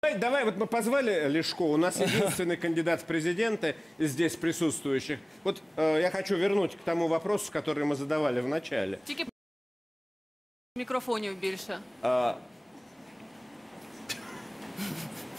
Давай, давай, вот мы позвали Лешко, у нас единственный кандидат в президенты из здесь присутствующих. Вот э, я хочу вернуть к тому вопросу, который мы задавали в начале. Тільки мікрофонів більше.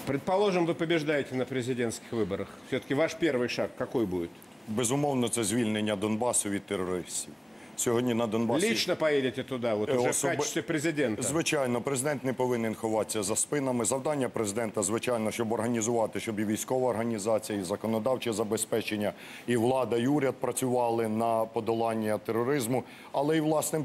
Предположим, вы побеждаете на президентских выборах. Все-таки ваш первый шаг какой будет? Безумовно, це звільнення Донбасу від терористів. Сьогодні на Донбасі Лично поедете туда, вот Э, уже в особо- качестве президента. Звичайно, президент не повинен ховатися за спинами. Завдання президента, звичайно, щоб організувати, щоб і військова організація, і законодавче забезпечення, і влада, і уряд працювали на подолання тероризму. Але і власним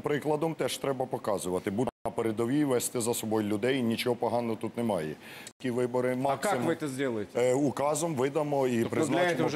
прикладом теж треба показувати. Бути на передовій, вести за собою людей. Нічого поганого тут немає. Такі вибори А как максимум вы это сделаете? е, указом видамо і Ну, для призначимо.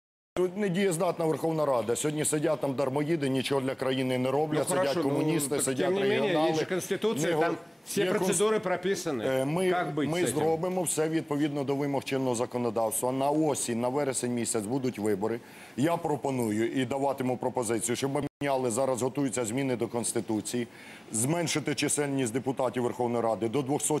Тут не дієздатна Верховна Рада. Сьогодні сидять там дармоїди, нічого для країни не роблять. Ну, хорошо, сидять ну, комуністи, так, сидять тем не менее, регіонали. есть же Конституция, Не там го- все є конс- процедуры прописаны. Е, Ми, как быть ми с этим? зробимо все відповідно до вимог чинного законодавства. На осінь, на вересень місяць будуть вибори. Я пропоную і даватиму пропозицію, щоб ми зараз. Готуються зміни до конституції, зменшити чисельність депутатів Верховної Ради до 200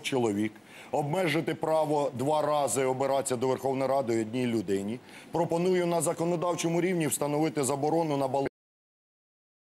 чоловік, обмежити право два рази обиратися до Верховної Ради одній людині. Пропоную на законодавчому рівні встановити заборону на балансі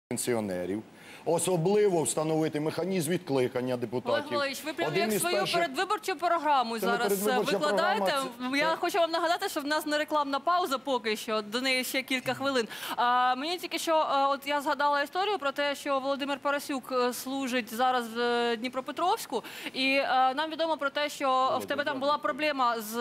пенсіонерів. Особливо встановити механізм відкликання депутатів. Олег ви прямо як свою перших- передвиборчу програму Це зараз е, передвиборча викладаєте. програма, Я хочу вам нагадати, що в нас не рекламна пауза поки що. До неї ще кілька хвилин. А, мені тільки що, е, от я згадала історію про те, що Володимир Парасюк е, служить зараз в Дніпропетровську, і е, нам відомо про те, що в тебе там була проблема з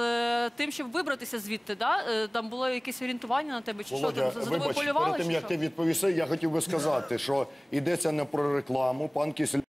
тим, щоб вибратися звідти. Да? Там було якесь орієнтування на тебе, чи що там за тобою полювали? перед тим, як ти відповіси, я хотів би сказати, що йдеться не про рекламу. Пан Кисель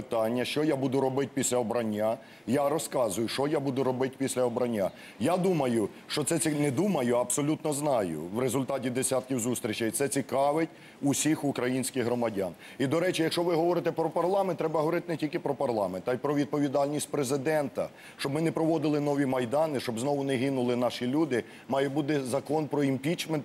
питання, що я буду робити після обрання. Я розказую, що я буду робити після обрання. Я думаю, що це ці- не думаю, а абсолютно знаю. В результаті десятків зустрічей це цікавить усіх українських громадян. І до речі, якщо ви говорите про парламент, треба говорити не тільки про парламент, а й про відповідальність президента, щоб ми не проводили нові майдани, щоб знову не гинули наші люди. Має бути закон про імпічмент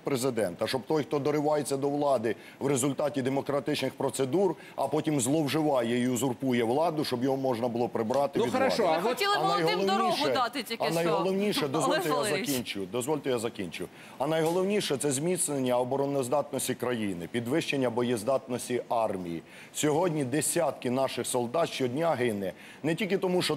президента, щоб той, хто доривається до влади в результаті демократичних процедур, а потім зловживає і узурпує владу, щоб його можна було прибрати Ну, від хорошо, влади. а хотіли А молодим дорогу дати тільки а що. найголовніше, дозвольте я закінчу. Дозвольте я закінчу. А найголовніше це зміцнення обороноздатності країни, підвищення боєздатності армії. Сьогодні десятки наших солдат щодня гине не тільки тому, що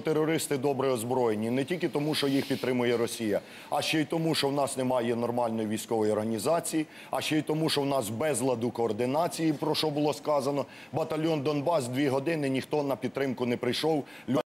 терористи добре озброєні, не тільки тому, що їх підтримує Росія, а ще й тому, що в нас немає нормальної військової організації, а ще й тому, що в нас безладу координації, про що було сказано. Батальйон Донбас дві години ніхто на підтримку не прийшов. Лю-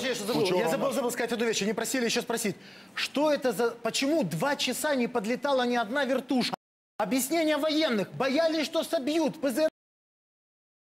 Я забыл? Я забыл, забыл сказать одну вещь. Не просили еще спросить. Что это за... Почему два часа не подлетала ни одна вертушка? Объяснение военных. Боялись, что собьют. ПЗР...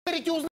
Говорите, узнали.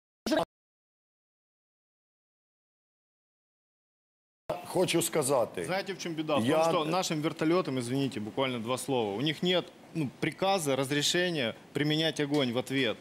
Хочу сказати. Знаете, в чем беда? В Я- том, что нашим вертолетам, извините, буквально два слова, у них нет ну, приказа, разрешения применять огонь в ответ.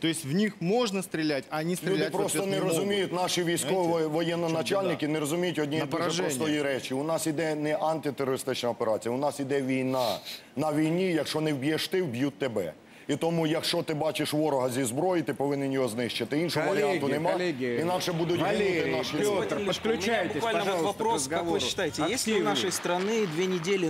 То есть в них можна стріляти, а не стріляти. Люди просто не розуміють, наші військові воєнноначальники не розуміють однієї дуже простої речі. У нас іде не антитерористична операція, у нас іде війна. На війні, якщо не вб'єш ти, вб'ють тебе. І тому, якщо ти бачиш ворога зі зброї, ти повинен його знищити. Іншого Коллеги, варіанту немає. коллеги, Інакше будуть гинути Валерий, наші Петр, люди. Петр, У меня подключайтесь, буквально вот пожалуйста, к вопрос, как вы разговору. считаете, есть ли у Активнее. нашей страны две недели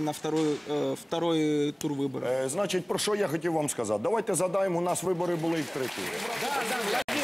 на второй, э, второй тур выборов? Е, Значить, про що я хотів вам сказати? Давайте задаємо, у нас вибори були і в три тури.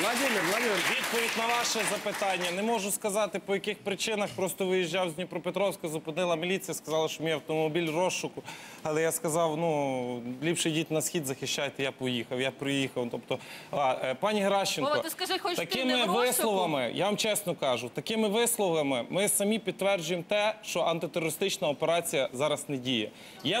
Владимир, Владимир, відповідь на ваше запитання. Не можу сказати, по яких причинах. Просто виїжджав з Дніпропетровська, зупинила міліція, сказала, що мій автомобіль розшуку. Але я сказав, ну, ліпше йдіть на схід, захищайте, я поїхав, я приїхав. Тобто, а, е, пані Гращенко, Вова, ти скажи, хоч ти не такими в висловами, я вам чесно кажу, такими висловами ми самі підтверджуємо те, що антитерористична операція зараз не діє. Я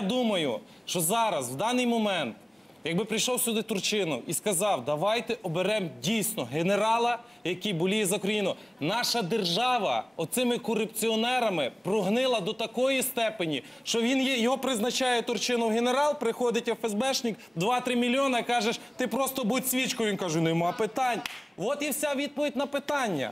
думаю, що зараз, в даний момент, Якби прийшов сюди Турчинов і сказав, давайте оберемо дійсно генерала, який боліє за Україну. Наша держава оцими корупціонерами прогнила до такої степені, що він є, його призначає Турчинов генерал, приходить ФСБшник, 2-3 мільйони, кажеш, ти просто будь свічкою. Він каже, нема питань. От і вся відповідь на питання.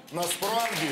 Насправді,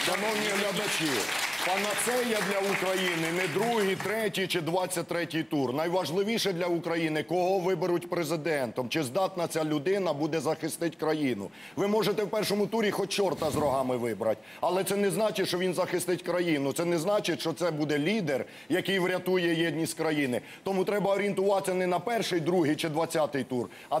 шановні глядачі, Панацея для України не другий, третій чи двадцять третій тур. Найважливіше для України, кого виберуть президентом, чи здатна ця людина буде захистити країну. Ви можете в першому турі хоч чорта з рогами вибрати, але це не значить, що він захистить країну. Це не значить, що це буде лідер, який врятує єдність країни. Тому треба орієнтуватися не на перший, другий чи двадцятий тур, а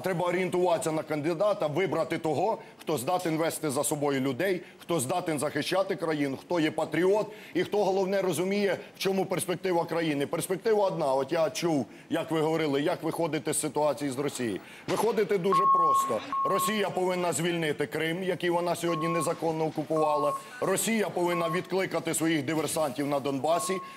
треба орієнтуватися на кандидата, вибрати того, хто здатен вести за собою людей, хто здатен захищати країну, хто є патріот і хто головне розуміє, в чому перспектива країни. Перспектива одна. От я чув, як ви говорили, як виходити з ситуації з Росії. Виходити дуже просто. Росія повинна звільнити Крим, який вона сьогодні незаконно окупувала. Росія повинна відкликати своїх диверсантів на Донбасі.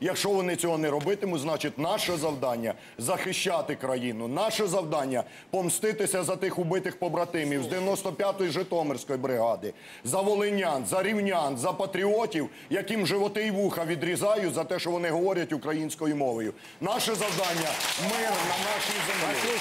Якщо вони цього не робитимуть, значить наше завдання захищати країну. Наше завдання помститися за тих убитих побратимів з 95-ї Житомирської бригади, за волинян, за рівнян, за патріотів, яким животи й вуха відрізають за те, що вони говорять українською мовою. Наше завдання мир на нашій землі.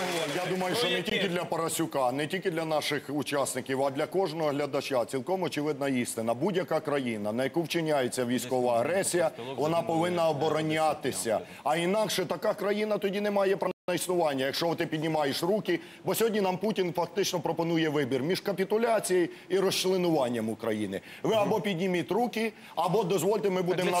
Я думаю, що не тільки для Парасюка, не тільки для наших учасників, а для кожного глядача. Цілком очевидна істина. Будь-яка країна, на яку вчиняється військова агресія, вона повинна оборонятися. А інакше така країна тоді не має права на існування, якщо ти піднімаєш руки. Бо сьогодні нам Путін фактично пропонує вибір між капітуляцією і розчленуванням України. Ви або підніміть руки, або дозвольте, ми будемо на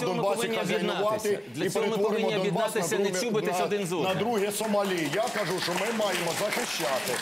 Донбасі хазяйнувати і цього перетворимо Донбас на не друге, чубитись на, один з на друге Сомалі. Я кажу, що ми маємо захищати.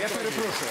Я перепрошую.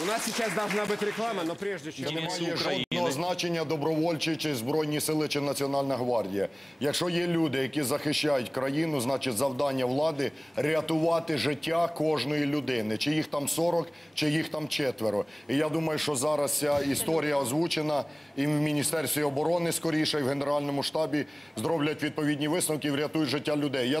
У нас сейчас должна быть реклама, но прежде чем... Немає жодного значення добровольчі чи збройні сили чи національна гвардія. Якщо є люди, які захищають країну, значить завдання влади рятувати життя кожної людини. Чи їх там 40, чи їх там четверо. І я думаю, що зараз ця історія озвучена і в міністерстві оборони скоріше, і в генеральному штабі зроблять відповідні висновки, і врятують життя людей. Я,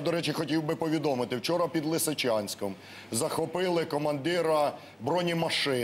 до речі, хотів би повідомити, вчора під Лисичанськом захопили командира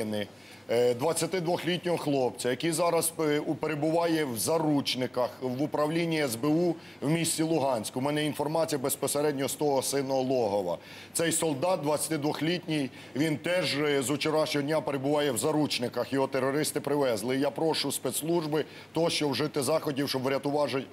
бронемашини. Е, 22-літнього хлопця, який зараз е, перебуває в заручниках в управлінні СБУ в місті Луганськ. У мене інформація безпосередньо з того синного логова. Цей солдат, 22-літній, він теж е, з вчорашнього дня перебуває в заручниках. Його терористи привезли. Я прошу спецслужби тощо вжити заходів, щоб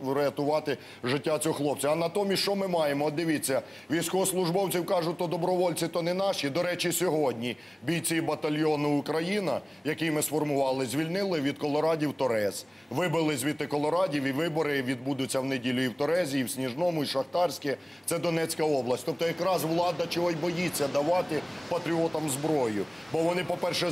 врятувати життя цього хлопця. А натомість, що ми маємо? От дивіться, військовослужбовців кажуть, то добровольці, то не наші. До речі, сьогодні бійці батальйону Україна, який ми сформували, звільнили від колорадів Торез. Вибили звідти колорадів, і вибори відбудуться в неділю і в Торезі, і в Сніжному, і Шахтарське. Це Донецька область. Тобто якраз влада чого й боїться давати патріотам зброю. Бо вони, по-перше,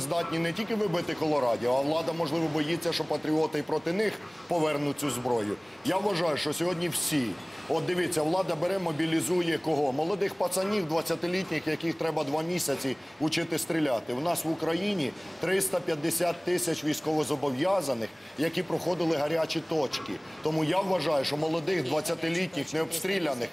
здатні не тільки вибити колорадів, а влада, можливо, боїться, що патріоти і проти них повернуть цю зброю. Я вважаю, що сьогодні всі, от дивіться, влада бере, мобілізує кого? Молодих пацанів, 20-літніх, яких треба два місяці учити стріляти. У нас в Україні 350 тисяч військовозобов'язаних, які проходили гарячі точки. Тому я вважаю, що молодих 20-літніх, необстріляних,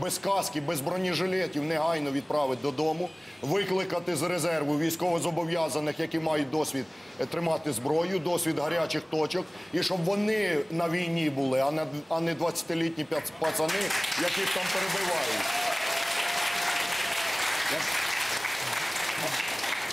без каски, без бронежилетів негайно відправити додому, викликати з резерву військовозобов'язаних, які мають досвід е, тримати зброю, досвід гарячих точок, і щоб вони на війні були, а не, а 20-літні пацани, яких там перебивають.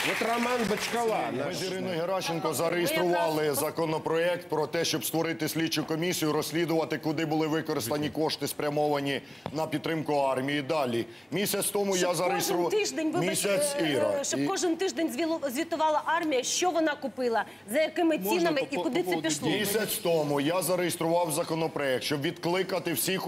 Вот Роман Бочкала, Ми з Іриною Геращенко зареєстрували законопроект про те, щоб створити слідчу комісію, розслідувати, куди були використані кошти, спрямовані на підтримку армії. Далі місяць тому я зареєстрував кожен тиждень, місяць е, Іра. щоб І- кожен тиждень звітувала армія, що вона купила, за якими Можна цінами і куди це пішло. Місяць тому я зареєстрував законопроект, щоб відкликати всіх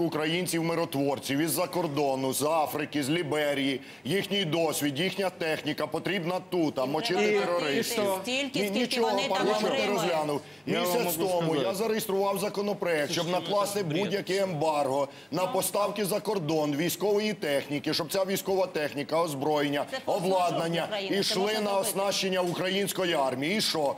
українців-миротворців із-за кордону, з Африки, з Ліберії. Їхній досвід, їхня техніка потрібна тут, а мочити І- терористів. Стільки, скільки нічого, вони там парламент не отримують. розглянув. Я вам Місяць можу тому сказати. я зареєстрував законопроект, щоб накласти будь-яке ембарго на поставки за кордон військової техніки, щоб ця військова техніка, озброєння, Це форс-мажор обладнання України, це можна на зробити. оснащення української армії. І що?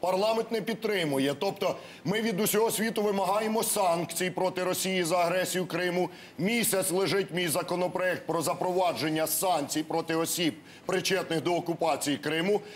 Парламент не підтримує. Тобто ми від усього світу вимагаємо санкцій проти Росії за агресію Криму. Місяць лежить мій законопроект про запровадження санкцій проти осіб, причетних до окупації Криму.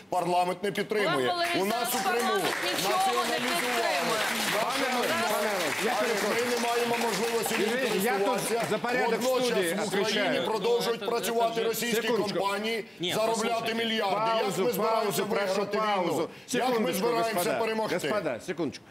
Парламент не підтримує. Олег Валерійович, У нас зараз у Криму парламент нічого не підтримує. Націоналізували. Ми не маємо можливості Извините, я тут користуватися. за порядок в Водночас студії в Україні отвечаю. продовжують Ну, це- працювати це вже- російські Секундочку. компанії, Ні, заробляти послухайте. мільярди. Як Паузу, ми збираємося паузу, прошу виграти паузу. війну? Як ми Секундочку, збираємося господа. перемогти? Господа, секундочку.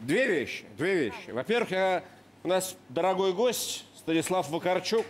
Две вещи, две вещи. Во-первых, я- у нас дорогой гость Станислав Вакарчук,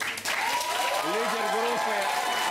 лидер группы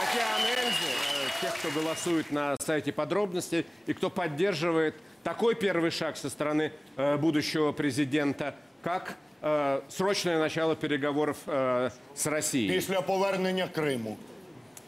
«Океан Эльзы», э, тех, кто голосует на сайте подробностей и кто поддерживает такой первый шаг со стороны э, будущего президента, как э, срочное начало переговоров э, с Россией. Після повернення Криму.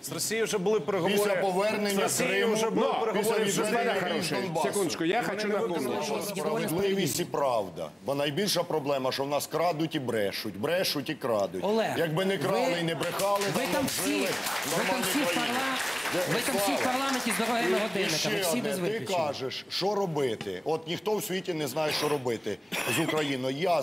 З Росією вже були переговори. Після повернення з Росією Криму. вже були Но, переговори. після вже відведення Господа військ хорошие, Донбасу. секундочку, я хочу напомнить. Справедливість і правда. Бо найбільша проблема, що в нас крадуть і брешуть, брешуть і крадуть. Олег, Якби не крали ви- і не брехали, Ви давно там б всі, жили ви там нормальній всі в країні. парла... ви там всі в парламенті з дорогими годинниками, всі без ти виключення. кажеш, що робити. От ніхто в світі не знає, що робити з Україною. Я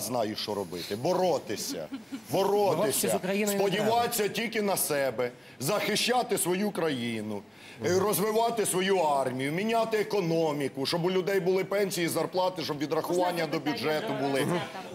знаю, що робити. Боротися. Боротися Боротися. з Україною не Сподіватися тільки на себе, захищати свою країну, розвивати свою армію, міняти економіку, щоб у людей були пенсії, зарплати, щоб відрахування до бюджету були.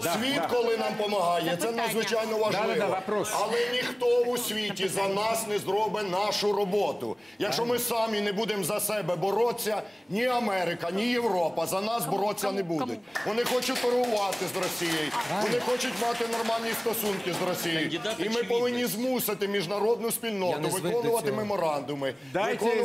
Світ, коли нам допомагає, це надзвичайно важливо. Але ніхто у світі за нас не зробить нашу роботу. Якщо ми самі не будемо за себе боротися, ні Америка, ні Європа за нас боротися не будуть. Вони хочуть торгувати з Росією, вони хочуть мати нормальні стосунки з Росією. І ми повинні змусити міжнародну спільноту виконувати меморандуми, Дайте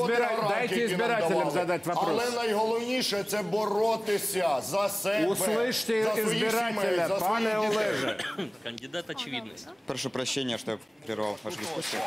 дайте які нам избирателям задать вопрос. Але найголовніше це боротися за себе, Услышьте за своїх сімей, избирателя, за пане своїх дітей. Олеже. Кандидат очевидность. Прошу прощения, что я прервал вашу дискуссию.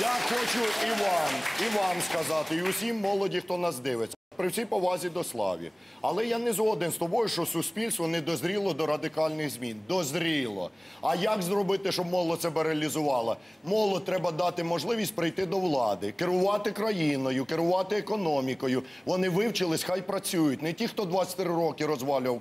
Я хочу і вам, і вам сказати, і усім молоді, хто нас дивиться. При всій повазі до славі. Але я не згоден з тобою, що суспільство не дозріло до радикальних змін. Дозріло. А як зробити, щоб молодь себе реалізувала? Молодь треба дати можливість прийти до влади, керувати країною, керувати економікою. Вони вивчились, хай працюють. Не ті, хто 23 роки розвалював,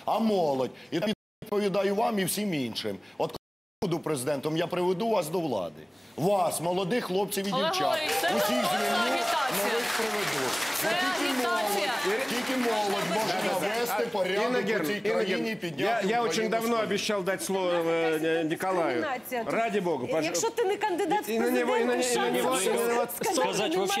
а молодь. І відповідаю вам і всім іншим. От коли я буду президентом, я приведу вас до влади. Вас, молодих хлопців і Олег дівчат. Валерійович, це Усіх просто звільню, агітація. нових приведу. Це Бо тільки агітація. молодь, тільки молодь може навести порядок у цій країні і Герман, підняти я, я Україну очень давно з колін. обещал дать слово э, Николаю. Тут. Ради бога. пож- Якщо ти не кандидат в І на нього, і на і на нього, шансів і на нього сказати сказати немає. вообще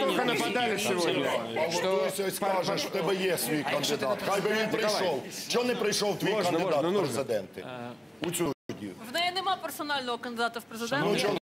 Только нападали сегодня. Погодуйся і скажеш, в тебе є свій кандидат. Хай би він прийшов. Чого не прийшов твій Можна, кандидат в президенти? У цю. В неї нема персонального кандидата в Ну, президенти. чого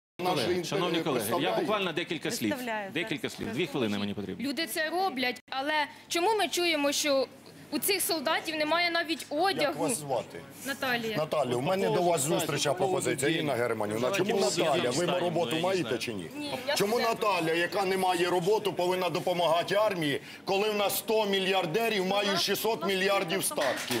наші Шановні колеги, я буквально декілька слів. Декілька слів. Дві хвилини мені потрібно. Люди це роблять, але чому ми чуємо, що у цих солдатів немає навіть Як одягу? вас звати? Наталія. Наталя, у мене до вас зустріча пропозиція. Інна Германівна, чому Наталя? разом Ви роботу ну, маєте чи ні? Ні, Чому. Наталя, яка не має роботу, повинна допомагати армії, коли в нас 100 мільярдерів мають 600 мільярдів статків?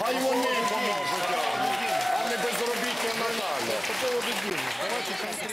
Хай вони поможуть армії, а не безробітня Наталя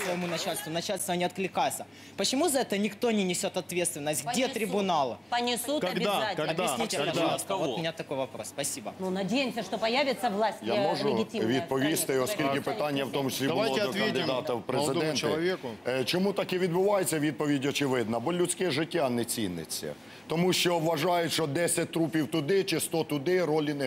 своему начальству. Начальство не откликается. Почему за это никто не несет ответственность? Где трибуналы? Понесут Когда? обязательно. Когда? Объясните, Когда? пожалуйста. Кого? Вот у меня такой вопрос. Спасибо. Ну, надеемся, что появится власть Я э, можу легитимная в відповісти, стране, оскільки которая питання в тому числі було Давайте до ответим кандидата в молодому президенти. чоловіку. Е, Чому так і відбувається? Відповідь очевидна. Бо людське життя не ціниться. Тому що вважають, що 10 трупів туди чи 100 туди ролі не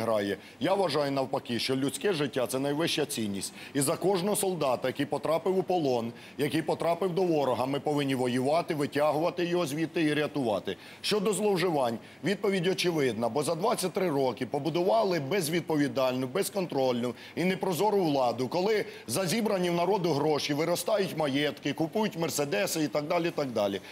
грає. Я вважаю навпаки, що людське життя це найвища цінність. І за кожного солдата, який потрапив у полон, який потрапив до ворога, ми повинні воювати, витягувати його звідти і рятувати. Щодо зловживань, відповідь очевидна, бо за 23 роки побудували безвідповідальну, безконтрольну і непрозору владу, коли за зібрані в народу гроші виростають маєтки, купують мерседеси і так далі. так далі.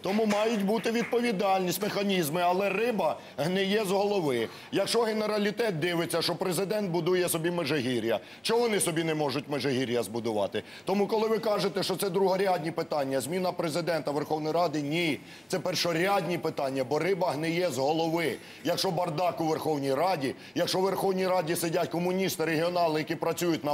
Тому мають бути відповідальність, механізми, але риба гниє з голови. Якщо генералітет дивиться, що президент будує собі межигір'я, чого вони собі не можуть межигір'я збудувати? Тому, коли ви кажете, що це другорядні питання, зміна президента Верховної Ради, ні, це першорядні питання, бо риба гниє з голови. Якщо бардак у Верховній Раді, якщо в Верховній Раді сидять комуністи, регіонали, які працюють на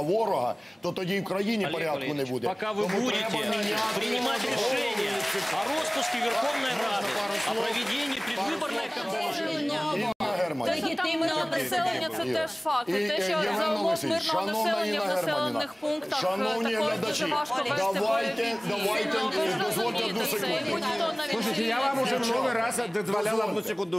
ворога, то тоді і в країні Олег порядку не Валерьевич, буде. пока вы Тому будете треба міняти принимать решения о распуске Верховной Рады, пару о слов? проведении предвыборной кампании. Інна Германівна. Легітимного населення це Ігор. теж факт. І, І те, е, що Євген за умов Олексійович, мирного шановна населення Інна в Германівна, населених пунктах шановні також глядачі, дуже важко вести давайте, бойові давайте, дії. Ну, ви ж дозвольте одну розумієте це, і секунду. ніхто навіть Слушайте, не я вам уже Дівчата, много раз дозволял одну дозвольте. секунду.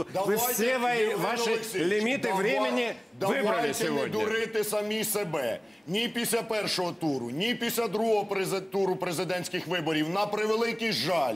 Вы Давайте, все во- Євген ваши Олексійович, лимиты давай- времени выбрали Давайте не сегодня. дурити самі себе. Ні після першого туру, ні після другого презид- туру президентських виборів. На превеликий жаль.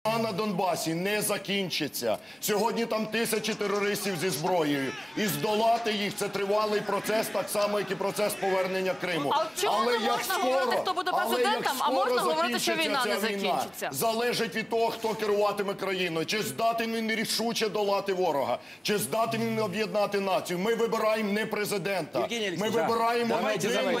на Донбасі не закінчиться. Сьогодні там тисячі терористів зі зброєю. І здолати їх це тривалий процес, так само, як і процес повернення Криму. А от чому не як можна говорити, хто буде президентом, а можна говорити, що закінчиться війна не закінчиться? Залежить від того, хто керуватиме країною. Чи здатен він рішуче долати ворога, чи здатен він об'єднати націю. Ми вибираємо не президента. Євгеній Ми вибираємо давайте людину,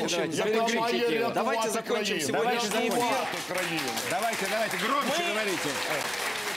яка має рятувати країну. країну. Давайте, давайте, громче говорите.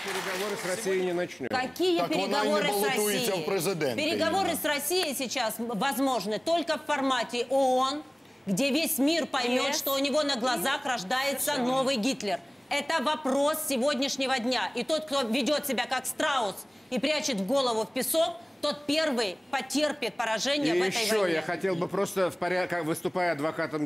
Переговоры с Россией не начнем. Какие Так переговоры с Россией? в. Переговоры іменно. с Россией сейчас возможны только в формате ООН, где весь мир поймет, Yes. что у него на глазах рождается новый Гитлер. Это вопрос сегодняшнего дня. И тот, кто ведет себя как страус и прячет голову в песок, тот первый потерпит поражение И в этой еще войне. я хотел бы просто, в поряд... как выступая адвокатом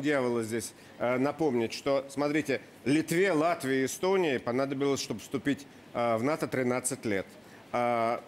дьявола здесь, э, напомнить, что, смотрите, Литве, Латвии, Эстонии понадобилось, чтобы вступить э, в НАТО 13 лет. А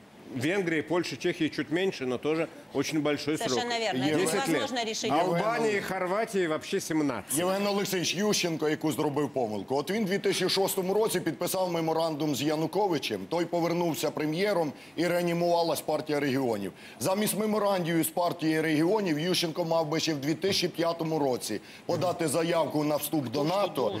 Венгрии, Польше, Чехии чуть меньше, но тоже очень большой срок. Совершенно верно. Это 10 невозможно лет. решить. Албании, Хорватии вообще 17. Євген Олексійович Ющенко, яку зробив помилку. От він у 2006 році підписав меморандум з Януковичем. Той повернувся прем'єром і реанімувалась партія регіонів. Замість меморандію з партії регіонів Ющенко мав би ще в 2005 році подати заявку на вступ до НАТО.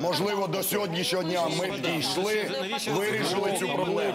Можливо, до сьогоднішнього дня ми б дійшли, вирішили цю проблему.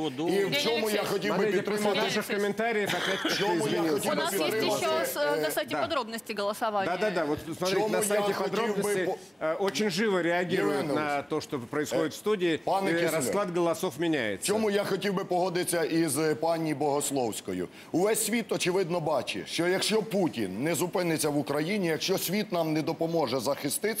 І в чому я хотів би підтримати. наших комментариев опять как-то Чому я хотів У би нас есть підтримати, еще с- э, на е, сайте да. подробности голосования. Да-да-да, вот смотрите, Чему на я сайте хотел бы подробности по- э, очень живо реагируют Євген на Олексійович, то, что происходит в студии, пане и Киселев. расклад голосов меняется. Чому я хотів би погодитися із е, пані Богословською? Увесь світ очевидно бачить, що якщо Путін не зупиниться в Україні, якщо світ нам не допоможе захистити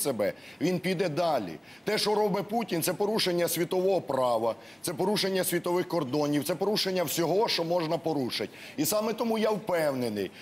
себе, він піде далі. Те, що робить Путін, це порушення світового права, це порушення світових кордонів, це порушення всього, що можна порушити. І саме тому я впевнений,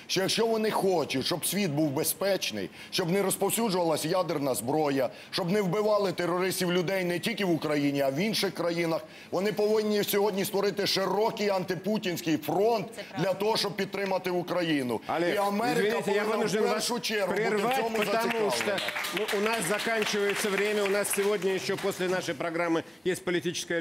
що якщо вони хочуть, щоб світ був безпечний, щоб не розповсюджувалася ядерна зброя, щоб не вбивали терористів людей не тільки в Україні, а в інших країнах, вони повинні сьогодні створити широкий антипутінський фронт для того, щоб підтримати Україну. Олег, І Америка извините, я повинна в вынужден вас першу чергу бути в прервать, цьому потому что зацікавлена. ну, у нас заканчивается время, у нас сегодня еще после нашей программы есть политическая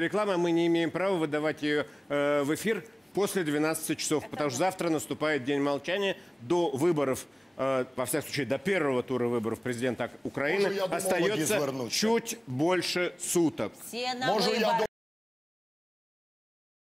реклама, мы не имеем права выдавать ее э, в эфир После 12 часов, потому что завтра наступает День молчания до выборов, э, во всяком случае, до первого тура выборов президента Украины. Молоді остается чуть больше суток. Все на до